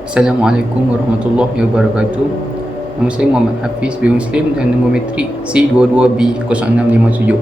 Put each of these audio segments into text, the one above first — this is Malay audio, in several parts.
Assalamualaikum warahmatullahi wabarakatuh. Nama saya Muhammad Hafiz bin Muslim dan nombor metrik C22B0657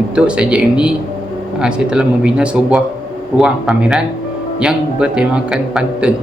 Untuk sajak ini ah, saya telah membina sebuah ruang pameran yang bertemakan pantun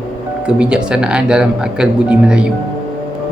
kebijaksanaan dalam akal budi Melayu.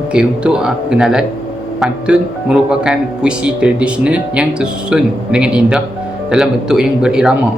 Okey, untuk uh, perkenalan pantun merupakan puisi tradisional yang tersusun dengan indah dalam bentuk yang berirama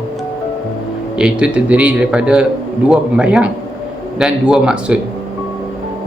iaitu terdiri daripada dua pembayang dan dua maksud.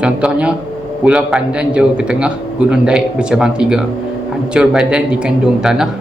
Contohnya, Pulau Pandan jauh ke tengah, Gunung Daik bercabang tiga. Hancur badan dikandung tanah,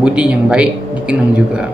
budi yang baik dikenang juga.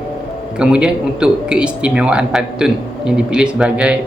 Kemudian untuk keistimewaan pantun yang dipilih sebagai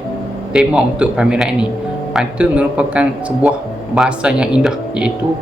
tema untuk pameran ini. Pantun merupakan sebuah bahasa yang indah iaitu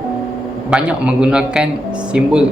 banyak menggunakan simbol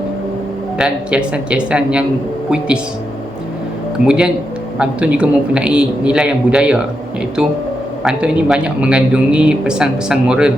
dan kiasan-kiasan yang puitis. Kemudian pantun juga mempunyai nilai yang budaya iaitu pantun ini banyak mengandungi pesan-pesan moral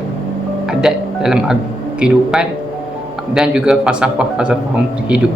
adat dalam kehidupan dan juga falsafah-falsafah untuk hidup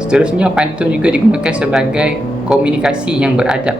seterusnya pantun juga digunakan sebagai komunikasi yang beradab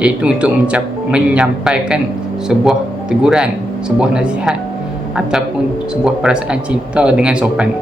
iaitu untuk menyampaikan sebuah teguran sebuah nasihat ataupun sebuah perasaan cinta dengan sopan.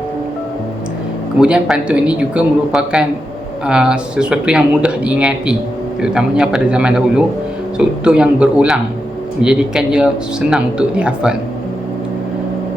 Kemudian pantun ini juga merupakan Uh, sesuatu yang mudah diingati terutamanya pada zaman dahulu. Sesuatu yang berulang menjadikan dia senang untuk dihafal.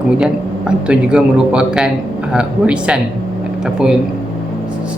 Kemudian pantun juga merupakan uh, warisan ataupun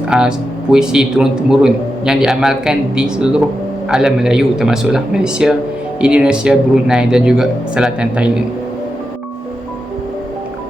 uh, puisi turun-temurun yang diamalkan di seluruh alam Melayu termasuklah Malaysia, Indonesia, Brunei dan juga Selatan Thailand.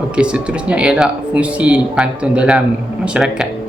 Okey, seterusnya ialah fungsi pantun dalam masyarakat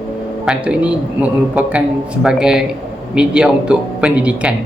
pantun ini merupakan sebagai media untuk pendidikan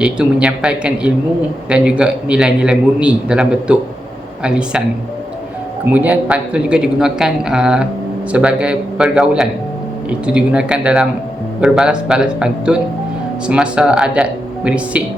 iaitu menyampaikan ilmu dan juga nilai-nilai murni dalam bentuk uh, lisan. Kemudian pantun juga digunakan uh, sebagai pergaulan. Itu digunakan dalam berbalas-balas pantun semasa adat berisik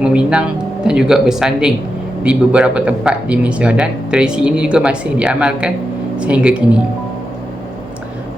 meminang dan juga bersanding di beberapa tempat di Malaysia. Dan tradisi ini juga masih diamalkan sehingga kini.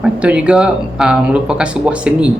Pantun juga uh, merupakan sebuah seni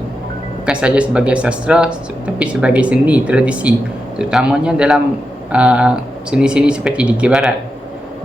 bukan saja sebagai sastra tapi sebagai seni tradisi terutamanya dalam uh, seni-seni seperti di Barat,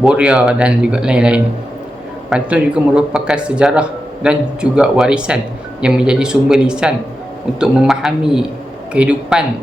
Boria dan juga lain-lain. Pantun juga merupakan sejarah dan juga warisan yang menjadi sumber lisan untuk memahami kehidupan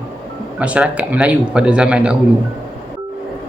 masyarakat Melayu pada zaman dahulu.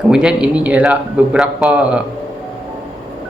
Kemudian ini ialah beberapa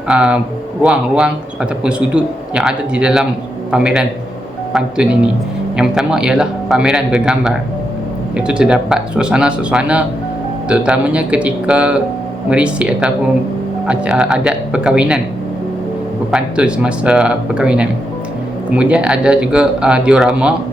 uh, ruang-ruang ataupun sudut yang ada di dalam pameran pantun ini. Yang pertama ialah pameran bergambar. Itu terdapat suasana-suasana terutamanya ketika merisik ataupun adat perkahwinan berpantun semasa perkahwinan. Kemudian ada juga uh, diorama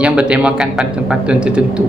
yang bertemakan pantun-pantun tertentu.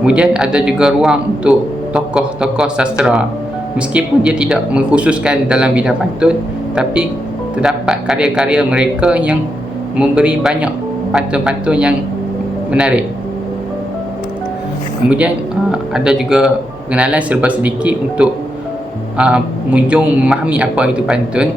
Kemudian ada juga ruang untuk tokoh-tokoh sastra meskipun dia tidak mengkhususkan dalam bidang pantun tapi terdapat karya-karya mereka yang memberi banyak pantun-pantun yang menarik. Kemudian uh, ada juga pengenalan serba sedikit untuk uh, pengunjung memahami apa itu pantun.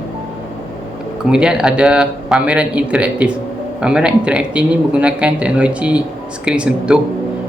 Kemudian ada pameran interaktif. Pameran interaktif ini menggunakan teknologi skrin sentuh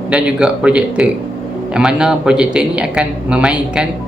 dan juga projektor yang mana projektor ini akan memainkan Ah,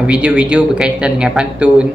video-video berkaitan dengan pantun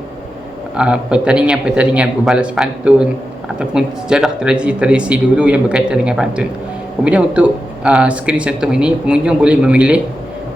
ah, pertandingan-pertandingan berbalas pantun ataupun sejarah tradisi-tradisi dulu yang berkaitan dengan pantun. Kemudian untuk uh, skrin sentuh ini pengunjung boleh memilih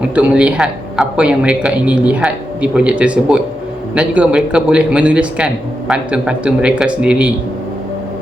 untuk melihat apa yang mereka ingin lihat di projek tersebut. Dan juga mereka boleh menuliskan pantun-pantun mereka sendiri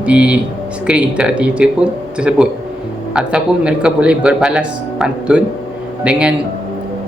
di skrin interaktif tersebut. Ataupun mereka boleh berbalas pantun dengan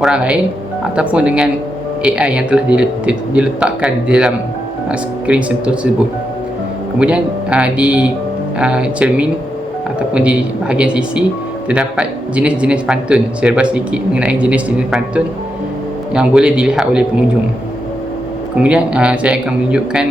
orang lain ataupun dengan AI yang telah diletakkan di dalam skrin sentuh tersebut. Kemudian uh, di uh, cermin ataupun di bahagian sisi terdapat jenis-jenis pantun. Serba sedikit mengenai jenis-jenis pantun yang boleh dilihat oleh pengunjung. Kemudian uh, saya akan menunjukkan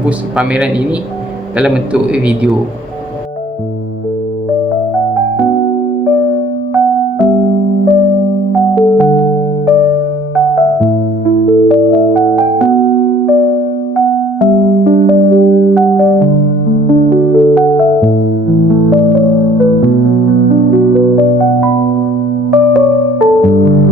bus pameran ini dalam bentuk video